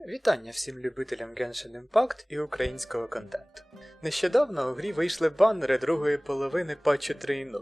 Вітання всім любителям Genshin Impact і українського контенту. Нещодавно у грі вийшли банери другої половини патчу 3.0,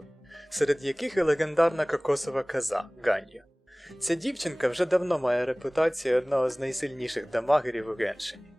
серед яких і легендарна кокосова коза Ганьо. Ця дівчинка вже давно має репутацію одного з найсильніших дамагерів у Геншині.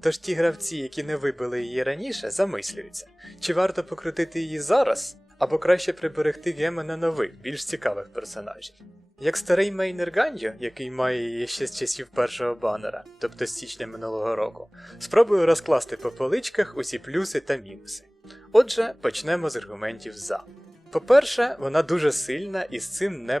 Тож ті гравці, які не вибили її раніше, замислюються, чи варто покрутити її зараз, або краще приберегти геми нових, більш цікавих персонажів. Як старий мейнер Ганьо, який має її ще з часів першого банера, тобто з січня минулого року, спробую розкласти по поличках усі плюси та мінуси. Отже, почнемо з аргументів за. По-перше, вона дуже сильна і з цим не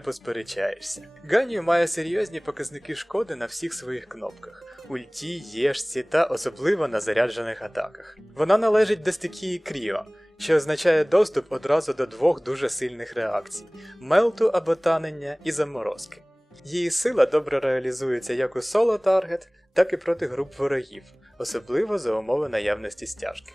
посперечаєшся. Ганью має серйозні показники шкоди на всіх своїх кнопках ульті, єшці та особливо на заряджених атаках. Вона належить до стихії Кріо, що означає доступ одразу до двох дуже сильних реакцій мелту або танення і заморозки. Її сила добре реалізується як у соло таргет, так і проти груп ворогів, особливо за умови наявності стяжки.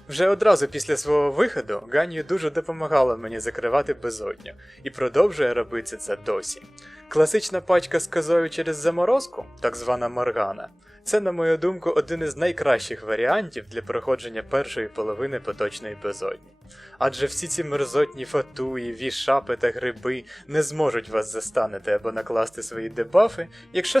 Вже одразу після свого виходу Ганію дуже допомагала мені закривати безодню і продовжує робити це досі. Класична пачка з козою через заморозку, так звана Моргана, це, на мою думку, один із найкращих варіантів для проходження першої половини поточної безодні. Адже всі ці мерзотні фатуї, вішапи та гриби не зможуть вас застанити або накласти свої дебафи, якщо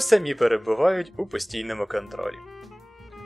самі перебувають у постійному контролі.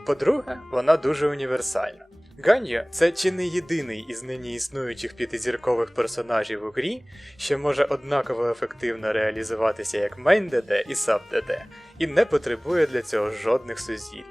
По-друге, вона дуже універсальна. Ганьо це чи не єдиний із нині існуючих п'ятизіркових персонажів у грі, що може однаково ефективно реалізуватися як мейн ДД і саб ДД, і не потребує для цього жодних сузір'їв.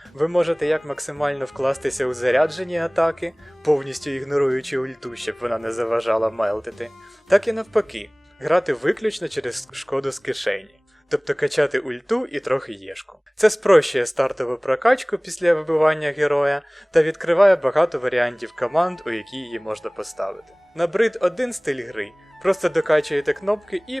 Ви можете як максимально вкластися у заряджені атаки, повністю ігноруючи ульту, щоб вона не заважала мелтити, так і навпаки, грати виключно через шкоду з кишені, тобто качати ульту і трохи єшку. Це спрощує стартову прокачку після вибивання героя та відкриває багато варіантів команд, у які її можна поставити. Набрид один стиль гри, просто докачуєте кнопки і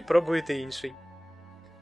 пробуєте інший.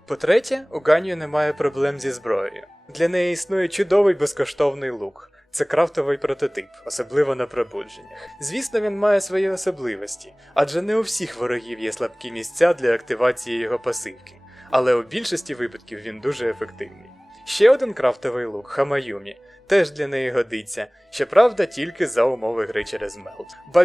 По-третє, у Ганю немає проблем зі зброєю. Для неї існує чудовий безкоштовний лук. Це крафтовий прототип, особливо на пробудженнях. Звісно, він має свої особливості, адже не у всіх ворогів є слабкі місця для активації його пасивки, але у більшості випадків він дуже ефективний. Ще один крафтовий лук Хамаюмі теж для неї годиться, щоправда, тільки за умови гри через мелт. Ба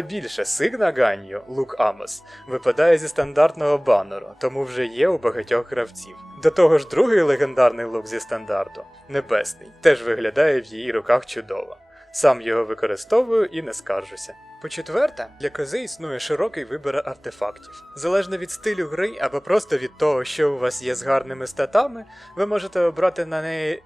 більше Сигна Ганью, лук Амос, випадає зі стандартного банеру, тому вже є у багатьох гравців. До того ж, другий легендарний лук зі стандарту небесний, теж виглядає в її руках чудово. Сам його використовую і не скаржуся. По-четверте, для кози існує широкий вибір артефактів. Залежно від стилю гри або просто від того, що у вас є з гарними статами, ви можете обрати на неї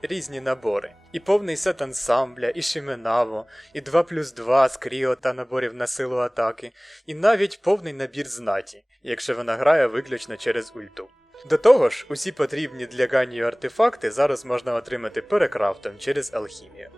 різні набори. І повний сет ансамбля, і шименаву, і 2 плюс 2 з кріо та наборів на силу атаки, і навіть повний набір знаті, якщо вона грає виключно через ульту. До того ж, усі потрібні для Ганію артефакти зараз можна отримати перекрафтом через алхімію.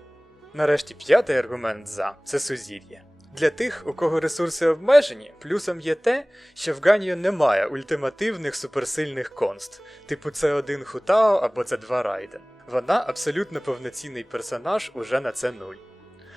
Нарешті п'ятий аргумент за це сузір'я. Для тих, у кого ресурси обмежені, плюсом є те, що в Ганію немає ультимативних суперсильних конст, типу це 1 Хутао або це 2 Райден. Вона абсолютно повноцінний персонаж уже на це 0.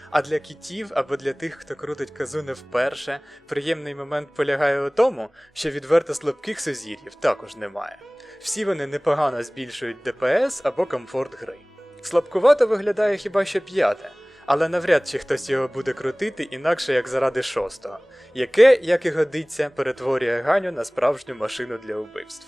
А для кітів або для тих, хто крутить казу не вперше, приємний момент полягає у тому, що відверто слабких сузір'їв також немає. Всі вони непогано збільшують ДПС або комфорт гри. Слабкувато виглядає хіба що п'яте, але навряд чи хтось його буде крутити інакше як заради шостого, яке, як і годиться, перетворює Ганю на справжню машину для убивств.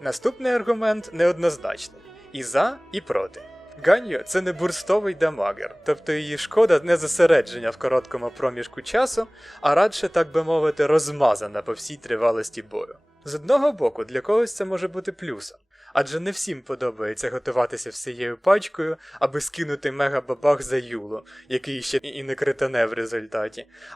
Наступний аргумент неоднозначний і за, і проти. Ганьо це не бурстовий дамагер, тобто її шкода не зосередження в короткому проміжку часу, а радше, так би мовити, розмазана по всій тривалості бою. З одного боку, для когось це може бути плюсом, адже не всім подобається готуватися всією пачкою, аби скинути мега-бабах за юлу, який ще і не критане в результаті,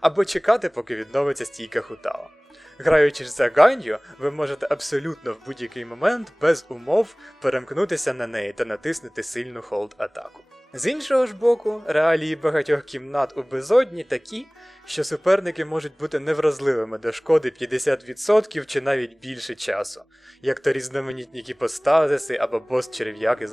або чекати, поки відновиться стійка хутала. Граючи за Ганью, ви можете абсолютно в будь-який момент без умов перемкнутися на неї та натиснути сильну холд атаку. З іншого ж боку, реалії багатьох кімнат у безодні такі, що суперники можуть бути невразливими до шкоди 50% чи навіть більше часу, як то різноманітні кіпостазиси або бос-черв'яки з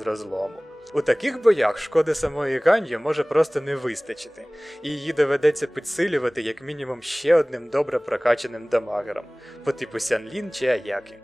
розлому. У таких боях шкоди самої Ганьо може просто не вистачити, і її доведеться підсилювати як мінімум ще одним добре прокачаним дамагером, по типу Сянлін чи Аяки.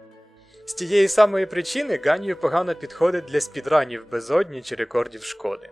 З тієї самої причини Ганію погано підходить для спідранів безодні чи рекордів шкоди.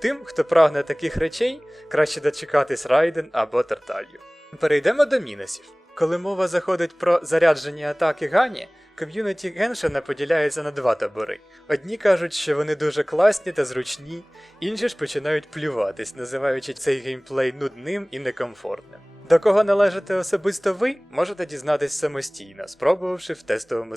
Тим, хто прагне таких речей, краще дочекатись Райден або Тарталью. Перейдемо до мінусів. Коли мова заходить про заряджені атаки Гані, ком'юніті Геншина поділяється на два табори. Одні кажуть, що вони дуже класні та зручні, інші ж починають плюватись, називаючи цей геймплей нудним і некомфортним. До кого належите особисто ви, можете дізнатись самостійно, спробувавши в тестовому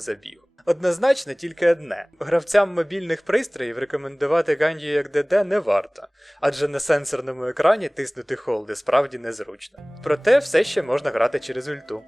забігу. Однозначно тільки одне: гравцям мобільних пристроїв рекомендувати Ганді як ДД не варто, адже на сенсорному екрані тиснути холди справді незручно. Проте все ще можна грати через ульту.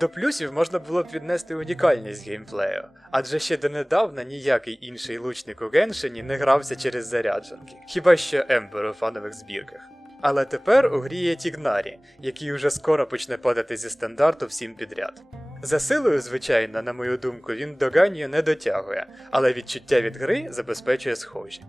До плюсів можна було б віднести унікальність геймплею, адже ще донедавна ніякий інший лучник у Геншині не грався через зарядженки, хіба що Ембер у фанових збірках. Але тепер у грі є Тігнарі, який уже скоро почне падати зі стандарту всім підряд. За силою, звичайно, на мою думку, він до Ганію не дотягує, але відчуття від гри забезпечує схожі.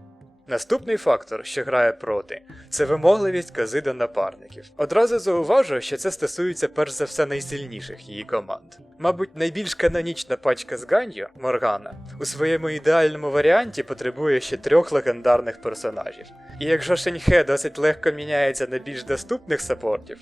Наступний фактор, що грає проти, це вимогливість кози до напарників. Одразу зауважу, що це стосується перш за все найсильніших її команд. Мабуть, найбільш канонічна пачка з Ганью, Моргана, у своєму ідеальному варіанті потребує ще трьох легендарних персонажів. І якщо Шеньхе досить легко міняється на більш доступних саппортів,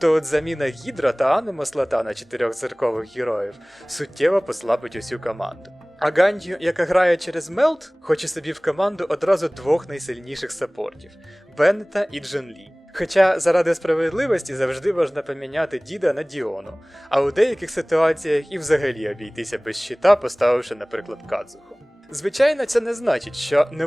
то от заміна Гідра та Анемослата на чотирьох зіркових героїв суттєво послабить усю команду. А Гандю, яка грає через Мелт, хоче собі в команду одразу двох найсильніших саппортів Беннета і Джен Лі. Хоча заради справедливості завжди можна поміняти Діда на Діону, а у деяких ситуаціях і взагалі обійтися без щита, поставивши, наприклад, Кадзуху. Звичайно, це не значить, що не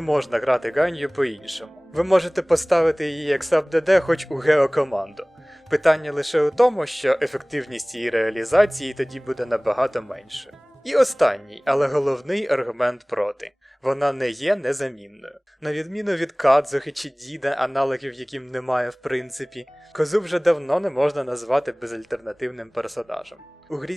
можна грати Ганью по-іншому. Ви можете поставити її як саб-ДД хоч у геокоманду. Питання лише у тому, що ефективність її реалізації тоді буде набагато меншою. І останній, але головний аргумент проти. Вона не є незамінною. На відміну від Кадзухи чи Діда, аналогів яким немає в принципі, козу вже давно не можна назвати безальтернативним персонажем. У грі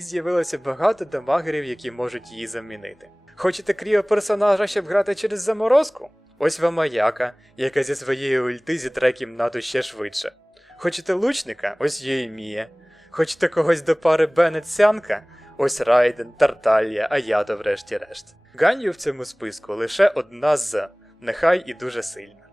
з'явилося багато дамагерів, які можуть її замінити. Хочете кріо персонажа, щоб грати через заморозку? Ось вам Аяка, яка зі своєї ульти зітре кімнату ще швидше. Хочете лучника? Ось є Мія. Хочете когось до пари Беннет Сянка? Ось Райден, Тарталія, а я врешті-решт. Ганью в цьому списку лише одна з, нехай і дуже сильна.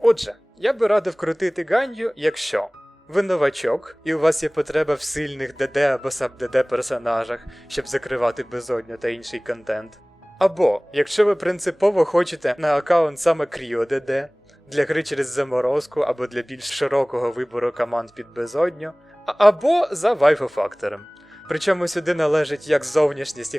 Отже, я би радив крутити Ганью, якщо ви новачок, і у вас є потреба в сильних ДД або саб-ДД персонажах, щоб закривати безодню та інший контент. Або, якщо ви принципово хочете на аккаунт саме Кріо ДД, для гри через заморозку або для більш широкого вибору команд під безодню, або за вайфу-фактором. Причому сюди належить як зовнішність і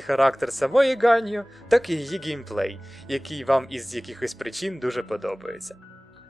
характер самої Ганю, так і її геймплей, який вам із якихось причин дуже подобається.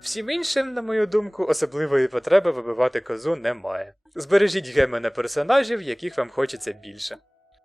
Всім іншим, на мою думку, особливої потреби вибивати козу немає. Збережіть геми на персонажів, яких вам хочеться більше.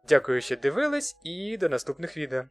Дякую, що дивились, і до наступних відео.